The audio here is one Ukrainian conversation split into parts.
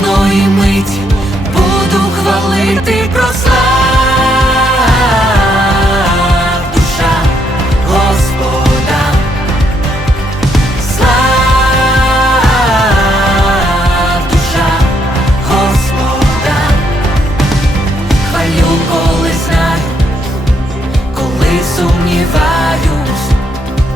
кожної мить буду хвалити прослав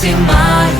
серці маю.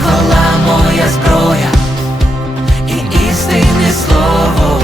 Хвала моя зброя і істинне слово,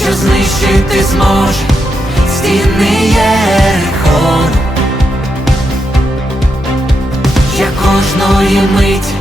що знищити зможе стіни Єрихон. Я кожної миті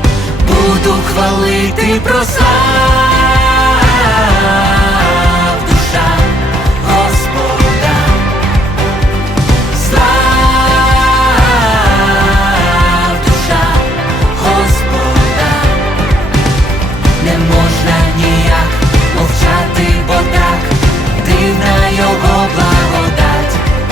буду хвалити прослав душа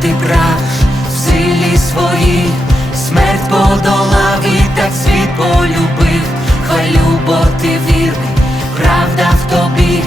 ти прав в силі своїй, смерть подолав і так світ полюбив. хай бо ти вірний, правда в тобі,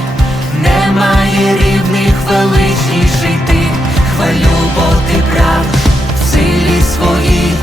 немає рівних величніший ти. Хвалю, бо ти прав в силі своїй,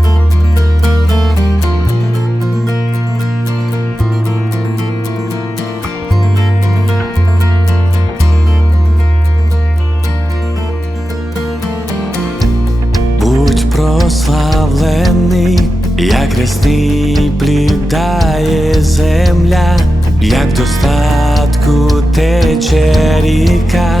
земля, як достатку тече ріка,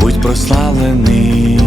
будь прославлений,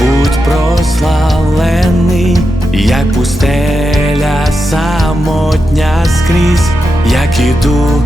будь прославлений, як пустеля самотня скрізь, як іду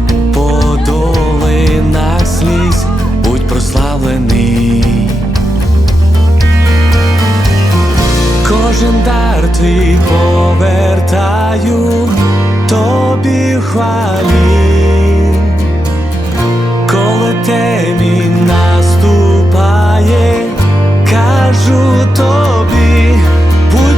твій повертаю тобі хвалі, коли темінь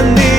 你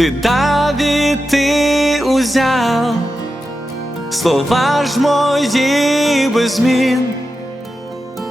ти дав і ти узяв, слова ж мої без змін,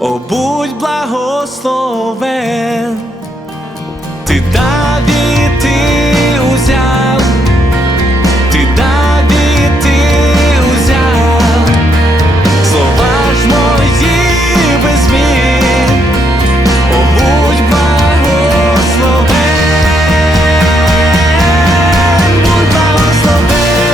о будь благословен, ти дав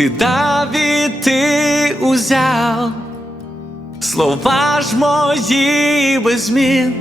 ти дав і ти узяв, слова ж мої без змін.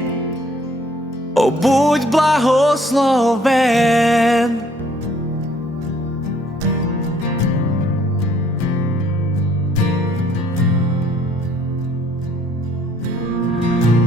О, будь благословен.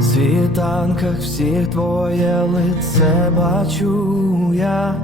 Світанках всіх твоє лице бачу я,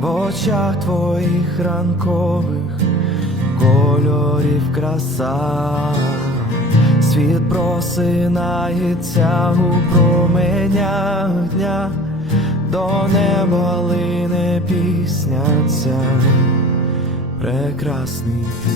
в очах твоїх ранкових кольорів краса, світ просинається у променях дня, до неба лине пісня ця, прекрасний ти.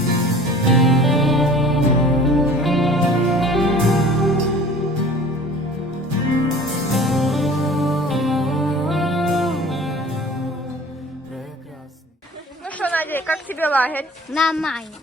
Как тебе лагерь? Нормально.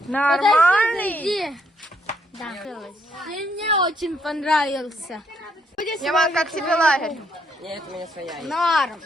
Нормальный? Да. И мне очень понравился. Яман, как тебе лагерь? Норм.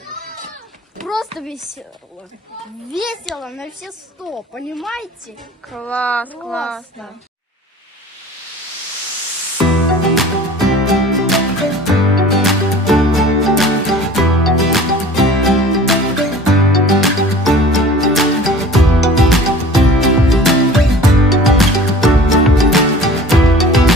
Просто весело. Весело на все сто, понимаете? Класс, классно.